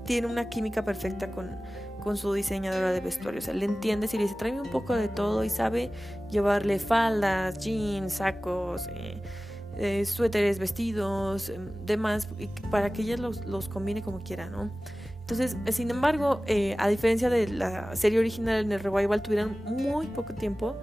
tiene una química perfecta con, con su diseñadora de vestuario. O sea, le entiende si le dice, tráeme un poco de todo y sabe llevarle faldas, jeans, sacos, eh, eh, suéteres, vestidos, em, demás, para que ella los, los combine como quiera, ¿no? Entonces, sin embargo, eh, a diferencia de la serie original en el revival, tuvieron muy poco tiempo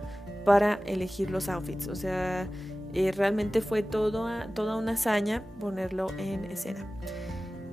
para elegir los outfits. O sea, eh, realmente fue toda una hazaña ponerlo en escena.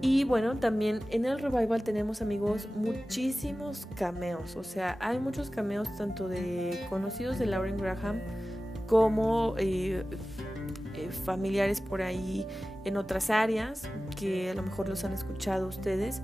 Y bueno, también en el revival tenemos amigos muchísimos cameos. O sea, hay muchos cameos tanto de conocidos de Lauren Graham como eh, familiares por ahí en otras áreas que a lo mejor los han escuchado ustedes.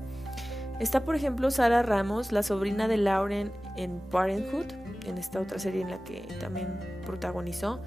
Está por ejemplo Sara Ramos, la sobrina de Lauren en Parenthood en esta otra serie en la que también protagonizó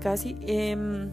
casi. Em,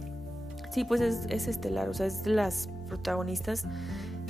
sí, pues es, estelar, o sea, es de las protagonistas.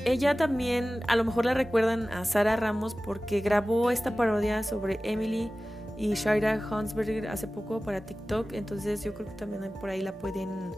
Ella también, a lo mejor la recuerdan a Sara Ramos porque grabó esta parodia sobre Emily y Shaira Hansberger hace poco para TikTok, entonces yo creo que también por ahí la pueden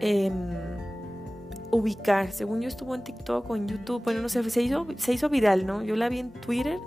em, ubicar. Según yo estuvo en TikTok o en YouTube, bueno, no sé, se hizo, se hizo viral, ¿no? Yo la vi en Twitter,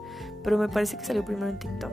pero me parece que salió primero en TikTok.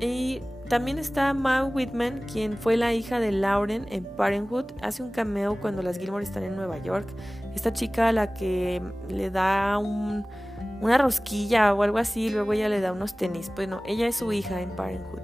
Y también está Mae Whitman, quien fue la hija de Lauren en Parenthood. Hace un cameo cuando las Gilmore están en Nueva York. Esta chica a la que le da una rosquilla o algo así, luego ella le da unos tenis. Bueno, ella es su hija en Parenthood.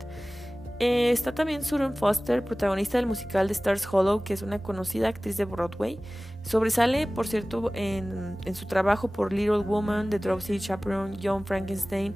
Eh, está también Susan Foster, protagonista del musical de Stars Hollow, que es una conocida actriz de Broadway. Sobresale, por cierto, en, en su trabajo por Little Woman, The Dropsy Chaperone, John Frankenstein,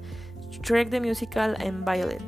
Shrek the Musical and Violet.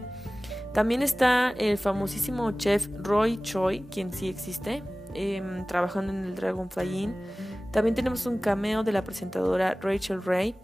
También está el famosísimo chef Roy Choi, quien sí existe, em, trabajando en el Dragonfly Inn. También tenemos un cameo de la presentadora Rachel Ray.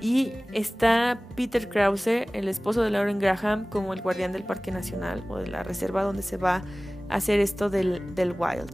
Y está Peter Krause, el esposo de Lauren Graham, como el guardián del Parque Nacional o de la reserva donde se va a hacer esto del, del Wild.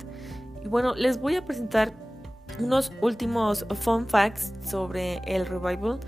Y bueno, les voy a presentar unos últimos fun facts sobre el revival.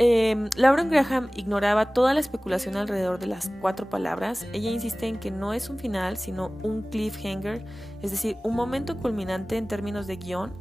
Eh, Lauren Graham ignoraba toda la especulación alrededor de las cuatro palabras. Ella insiste en que no es un final, sino un cliffhanger, es decir, un momento culminante en términos de guion.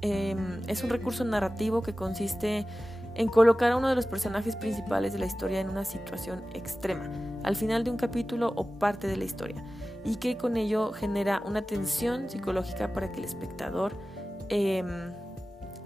Em, es un recurso narrativo que consiste en colocar a uno de los personajes principales de la historia en una situación extrema, al final de un capítulo o parte de la historia, y que con ello genera una tensión psicológica para que el espectador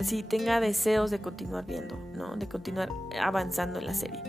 si tenga deseos de continuar viendo, ¿no? De continuar avanzando en la serie.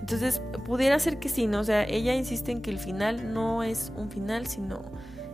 Entonces, pudiera ser que sí, ¿no? O sea, ella insiste en que el final no es un final, sino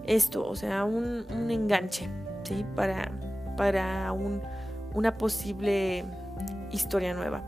esto, o sea, un, enganche, ¿sí? Para, para un, una posible historia nueva.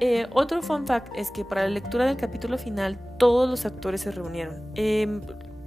Eh, otro fun fact es que para la lectura del capítulo final todos los actores se reunieron. Em,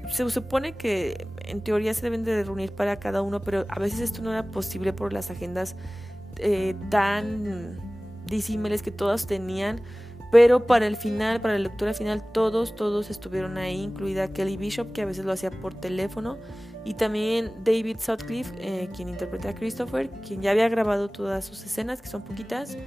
se supone que en teoría se deben de reunir para cada uno, pero a veces esto no era posible por las agendas eh, tan disímiles que todas tenían. Pero para el final, para la lectura final, todos, todos estuvieron ahí, incluida Kelly Bishop, que a veces lo hacía por teléfono, y también David Sutcliffe, eh, quien interpreta a Christopher, quien ya había grabado todas sus escenas, que son poquitas,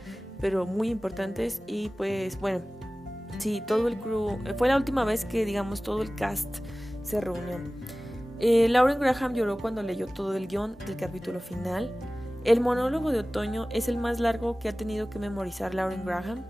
pero muy importantes. Y pues bueno, sí, todo el crew, fue la última vez que digamos todo el cast se reunió. Eh, Lauren Graham lloró cuando leyó todo el guion del capítulo final. El monólogo de otoño es el más largo que ha tenido que memorizar Lauren Graham.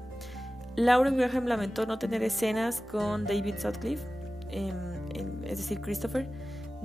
Lauren Graham lamentó no tener escenas con David Sutcliffe, es decir, Christopher.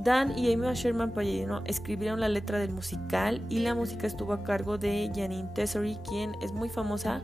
Dan y Amy Sherman Palladino escribieron la letra del musical y la música estuvo a cargo de Janine Tesori, quien es muy famosa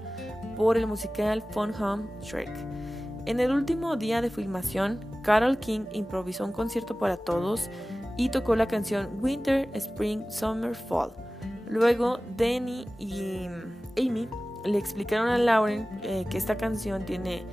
por el musical Fun Home Shrek. En el último día de filmación, Carol King improvisó un concierto para todos y tocó la canción Winter, Spring, Summer, Fall. Luego, Danny y Amy le explicaron a Lauren eh, que esta canción tiene,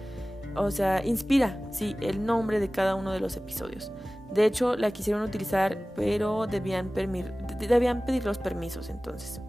o sea, inspira, sí, el nombre de cada uno de los episodios. De hecho, la quisieron utilizar, pero debían, pedir los permisos entonces.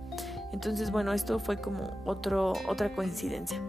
Entonces, bueno, esto fue como otro, otra coincidencia.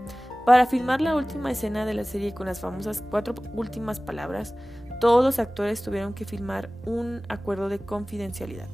Para filmar la última escena de la serie con las famosas cuatro últimas palabras, todos los actores tuvieron que filmar un acuerdo de confidencialidad.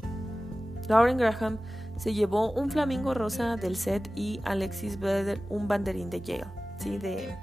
Lauren Graham se llevó un flamingo rosa del set y Alexis Bledel un banderín de Yale, ¿sí? de,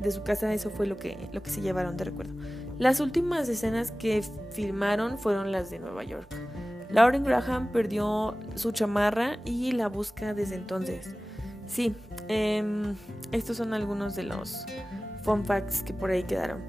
de su casa, eso fue lo que, lo que se llevaron de recuerdo. Las últimas escenas que filmaron fueron las de Nueva York. Lauren Graham perdió su chamarra y la busca desde entonces. Sí, em, estos son algunos de los fun facts que por ahí quedaron.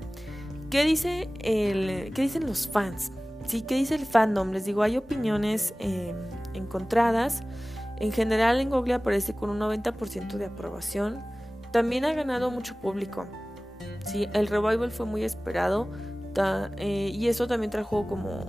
¿Qué, dice el, qué dicen los fans? Sí, ¿qué dice el fandom? Les digo, hay opiniones em, encontradas. En general en Google aparece con un 90% de aprobación. También ha ganado mucho público. Sí, el revival fue muy esperado eh, y eso también trajo como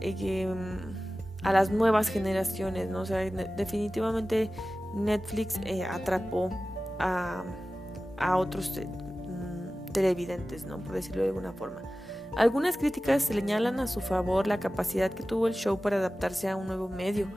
eh, a las nuevas generaciones, ¿no? O sea, definitivamente Netflix eh, atrapó a, a otros mm, televidentes, ¿no? Por decirlo de alguna forma. Algunas críticas señalan a su favor la capacidad que tuvo el show para adaptarse a un nuevo medio,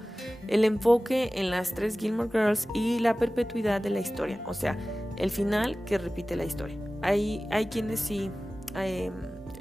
el enfoque en las tres Gilmore Girls y la perpetuidad de la historia, o sea, el final que repite la historia. Hay, hay quienes sí em,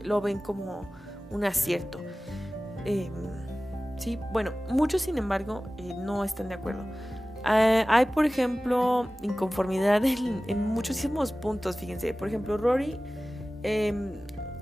lo ven como un acierto. Em, sí, bueno, muchos sin embargo eh, no están de acuerdo. Eh, hay, por ejemplo, inconformidad en, muchísimos puntos, fíjense. Por ejemplo, Rory, em,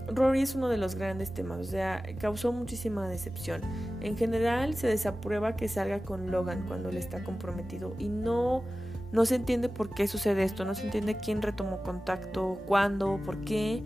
Rory es uno de los grandes temas, o sea, causó muchísima decepción. En general, se desaprueba que salga con Logan cuando él está comprometido y no, no se entiende por qué sucede esto, no se entiende quién retomó contacto, cuándo, por qué.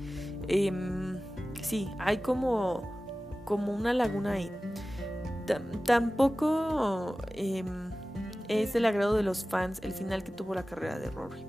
Em, sí, hay como, como una laguna ahí. tampoco em, es del agrado de los fans el final que tuvo la carrera de Rory.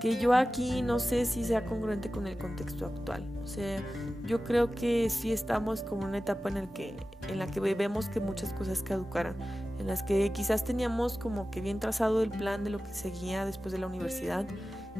Que yo aquí no sé si sea congruente con el contexto actual. O sea, yo creo que sí estamos como en una etapa en, el que, en la que vemos que muchas cosas caducaron. En las que quizás teníamos como que bien trazado el plan de lo que seguía después de la universidad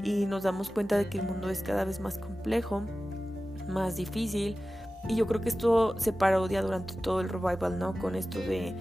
y nos damos cuenta de que el mundo es cada vez más complejo, más difícil. Y yo creo que esto se parodia durante todo el revival, ¿no? Con esto de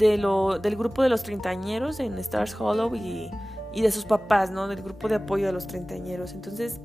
de lo, del grupo de los treintañeros en Stars Hollow y, y, de sus papás, ¿no? Del grupo de apoyo de los treintañeros. Entonces,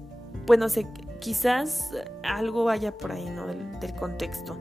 pues no sé, quizás algo vaya por ahí, ¿no? Del, del contexto.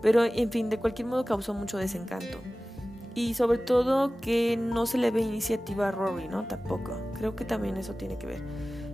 Pero, en fin, de cualquier modo causó mucho desencanto. Y sobre todo que no se le ve iniciativa a Rory, ¿no? Tampoco. Creo que también eso tiene que ver.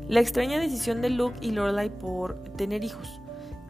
La extraña decisión de Luke y Lorelai por tener hijos,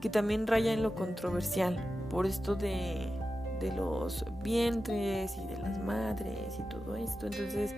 que también raya en lo controversial, por esto de de los vientres y de las madres y todo esto. Entonces,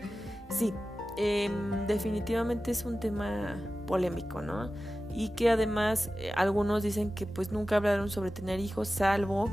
sí, em, definitivamente es un tema polémico, ¿no? Y que además eh, algunos dicen que pues nunca hablaron sobre tener hijos, salvo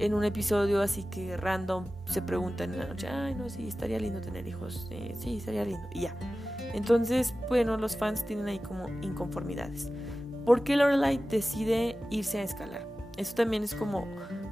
en un episodio así que random se preguntan en la noche, ay, no, sí, estaría lindo tener hijos, sí, estaría lindo, y ya. Entonces, bueno, los fans tienen ahí como inconformidades. ¿Por qué Lorelai decide irse a escalar? Eso también es como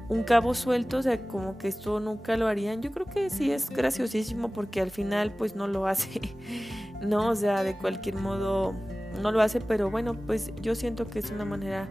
un cabo suelto, o sea, como que esto nunca lo harían. Yo creo que sí es graciosísimo porque al final pues no lo hace, ¿no? O sea, de cualquier modo no lo hace, pero bueno, pues yo siento que es una manera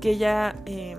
que ella em,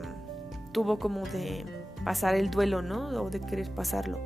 tuvo como de pasar el duelo, ¿no? O de querer pasarlo.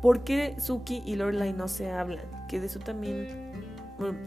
¿Por qué Suki y Lorelai no se hablan? Que de eso también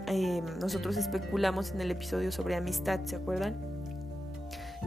em, nosotros especulamos en el episodio sobre amistad, ¿se acuerdan?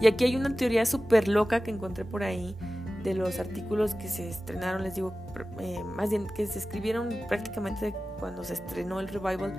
Y aquí hay una teoría súper loca que encontré por ahí de los artículos que se estrenaron, les digo, eh, más bien que se escribieron prácticamente cuando se estrenó el revival,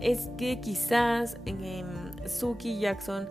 es que quizás en Suki y Jackson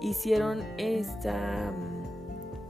hicieron esta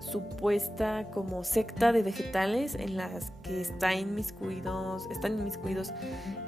supuesta como secta de vegetales en las que están inmiscuidos, están inmiscuidos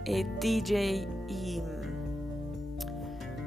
eh, DJ y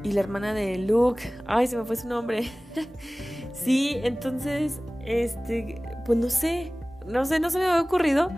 y la hermana de Luke. Ay, se me fue su nombre. sí, entonces, este, pues no sé, no sé, no se me había ocurrido,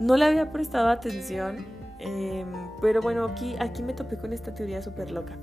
no le había prestado atención, em, pero bueno, aquí, aquí me topé con esta teoría súper loca.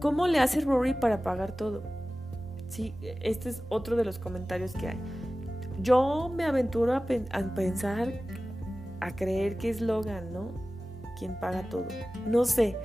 ¿Cómo le hace Rory para pagar todo? Sí, este es otro de los comentarios que hay. Yo me aventuro a, pensar, a creer que es Logan, ¿no? Quien paga todo. No sé.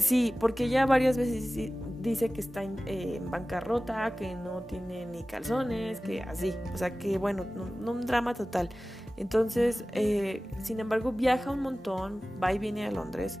Sí, porque ya varias veces dice que está en, bancarrota, que no tiene ni calzones, que así, o sea que bueno, no, un drama total. Entonces, eh, sin embargo, viaja un montón, va y viene a Londres,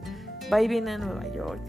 va y viene a Nueva York,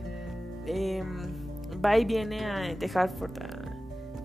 em, va y viene a, de Hartford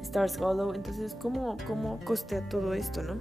Stars Hollow, entonces, ¿cómo, cómo costea todo esto, no?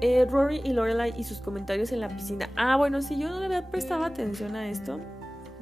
Eh, Rory y Lorelai y sus comentarios en la piscina. Ah, bueno, si yo no le había atención a esto,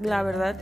la verdad.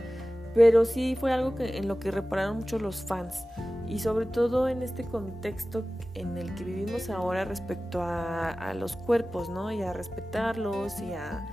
Pero sí fue algo que, en lo que repararon mucho los fans. Y sobre todo en este contexto en el que vivimos ahora respecto a los cuerpos, ¿no? Y a respetarlos y a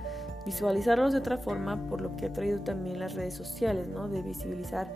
visualizarlos de otra forma, por lo que ha traído también las redes sociales, ¿no? De visibilizar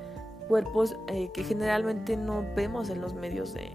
cuerpos eh, que generalmente no vemos en los medios de,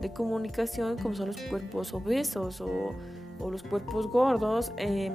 de comunicación, como son los cuerpos obesos o, o los cuerpos gordos. Eh,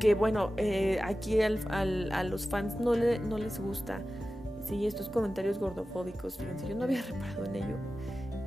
que bueno, eh, aquí al, a los fans no, le, no les gusta sí, estos comentarios gordofóbicos, fíjense, yo no había reparado en ello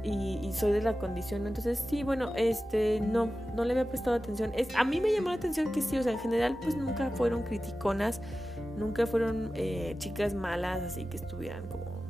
y, soy de la condición, entonces sí, bueno, este, no, no le había prestado atención. Es, a mí me llamó la atención que sí, o sea, en general pues nunca fueron criticonas, nunca fueron eh, chicas malas, así que estuvieran como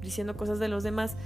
diciendo cosas de los demás,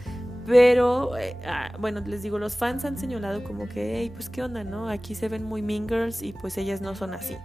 pero, eh, ah, bueno, les digo, los fans han señalado como que, hey, pues qué onda, ¿no? Aquí se ven muy mean girls y pues ellas no son así.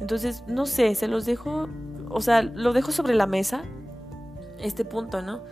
Entonces, no sé, se los dejo, o sea, lo dejo sobre la mesa, este punto, ¿no?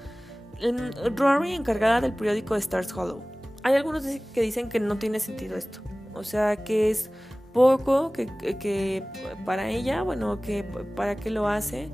Rory encargada del periódico Stars Hollow. Hay algunos que dicen que no tiene sentido esto. O sea, que es poco, que, que para ella, bueno, que para qué lo hace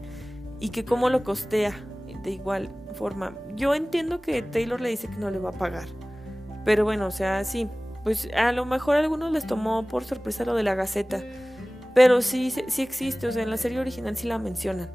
y que cómo lo costea de igual forma. Yo entiendo que Taylor le dice que no le va a pagar. Pero bueno, o sea, sí. Pues a lo mejor a algunos les tomó por sorpresa lo de la Gaceta. Pero sí, sí existe, o sea, en la serie original sí la mencionan.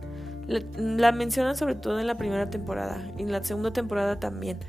La, mencionan sobre todo en la primera temporada y en la segunda temporada también.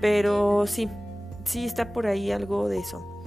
Pero sí, sí está por ahí algo de eso.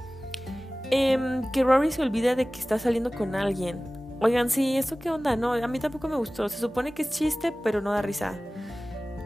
Em, que Rory se olvida de que está saliendo con alguien. Oigan, sí, ¿eso qué onda? No, a mí tampoco me gustó. Se supone que es chiste, pero no da risa.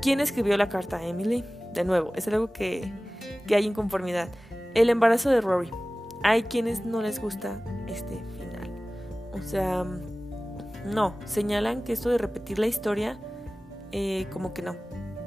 ¿Quién escribió la carta? Emily. De nuevo, es algo que, que hay inconformidad. El embarazo de Rory. Hay quienes no les gusta este final. O sea, no. Señalan que esto de repetir la historia, eh, como que no.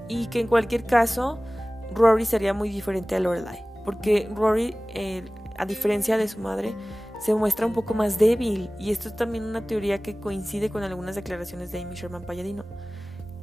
Y que en cualquier caso, Rory sería muy diferente a Lorelai. Porque Rory, eh, a diferencia de su madre, se muestra un poco más débil. Y esto es también una teoría que coincide con algunas declaraciones de Amy Sherman Palladino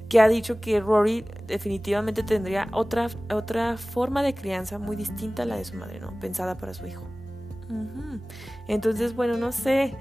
que ha dicho que Rory definitivamente tendría otra, otra forma de crianza muy distinta a la de su madre, ¿no? Pensada para su hijo. Entonces, bueno, no sé.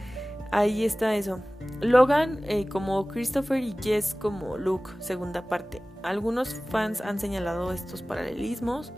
Ahí está eso. Logan eh, como Christopher y Jess como Luke, segunda parte. Algunos fans han señalado estos paralelismos.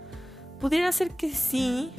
Pudiera ser que sí.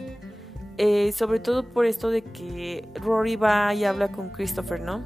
Eh, sobre todo por esto de que Rory va y habla con Christopher, ¿no?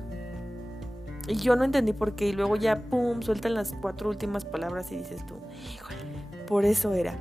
Y yo no entendí por qué. Y luego ya, pum, sueltan las cuatro últimas palabras y dices tú, híjole, por eso era.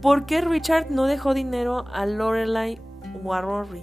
¿Por qué Richard no dejó dinero a Lorelai o a Rory?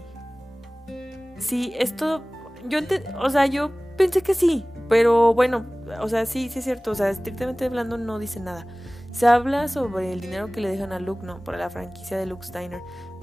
Sí, esto, yo o sea, yo pensé que sí, pero bueno, o sea, sí, sí es cierto, o sea, estrictamente hablando no dice nada. Se habla sobre el dinero que le dejan a Luke, no, para la franquicia de Luke Steiner,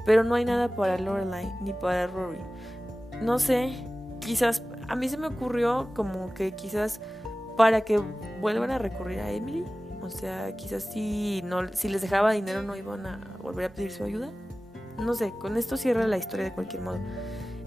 pero no hay nada para Lorelai ni para Rory. No sé, quizás a mí se me ocurrió como que quizás para que vuelvan a recurrir a Emily, o sea, quizás si no si les dejaba dinero no iban a volver a pedir su ayuda. No sé, con esto cierra la historia de cualquier modo.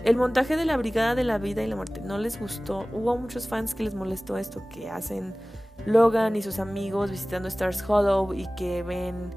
El montaje de la Brigada de la Vida y la Muerte no les gustó. Hubo muchos fans que les molestó esto que hacen Logan y sus amigos visitando Stars Hollow y que ven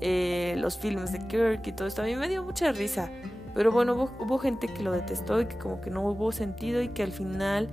eh, los filmes de Kirk y todo esto. A mí me dio mucha risa. Pero bueno, hubo, gente que lo detestó y que como que no hubo sentido y que al final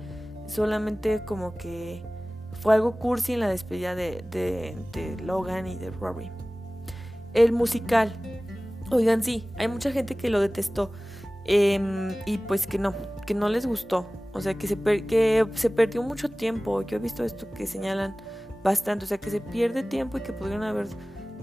solamente como que fue algo cursi en la despedida de, de, Logan y de Rory. El musical. Oigan, sí, hay mucha gente que lo detestó. Em, y pues que no, que no les gustó. O sea, que se, que se perdió mucho tiempo. Yo he visto esto que señalan bastante. O sea, que se pierde tiempo y que pudieron haber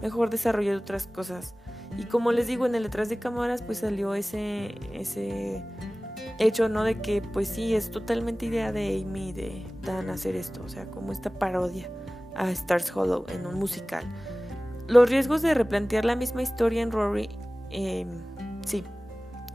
mejor desarrollado otras cosas. Y como les digo, en el detrás de cámaras pues salió ese, ese hecho, ¿no? De que pues sí, es totalmente idea de Amy de Dan hacer esto, o sea, como esta parodia a Stars Hollow en un musical. Los riesgos de replantear la misma historia en Rory, eh, sí,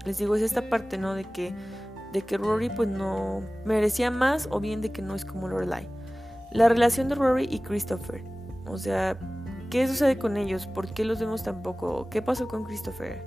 les digo, es esta parte, ¿no? De que, de que Rory pues no merecía más o bien de que no es como Lorelai. La relación de Rory y Christopher. O sea, ¿qué sucede con ellos? ¿Por qué los vemos tan poco? ¿Qué pasó con Christopher?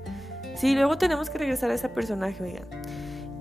Sí, luego tenemos que regresar a ese personaje, oigan.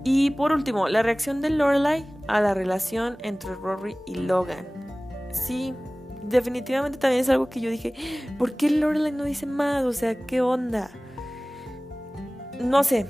Y por último, la reacción de Lorelai a la relación entre Rory y Logan. Sí, definitivamente también es algo que yo dije, ¿por qué Lorelai no dice más? O sea, ¿qué onda? No sé.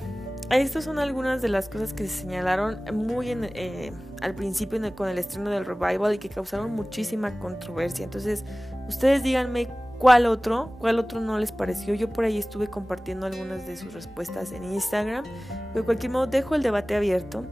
Estas son algunas de las cosas que se señalaron muy eh, al principio con el estreno del revival y que causaron muchísima controversia. Entonces, ustedes díganme cuál otro, cuál otro no les pareció. Yo por ahí estuve compartiendo algunas de sus respuestas en Instagram. De cualquier modo, dejo el debate abierto.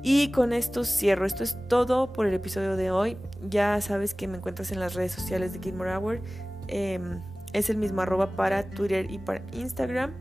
Y con esto cierro. Esto es todo por el episodio de hoy. Ya sabes que me encuentras en las redes sociales de Gilmore Hour. Em, es el mismo arroba para Twitter y para Instagram.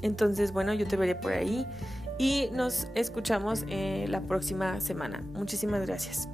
Entonces, bueno, yo te veré por ahí. Y nos escuchamos eh, la próxima semana. Muchísimas gracias.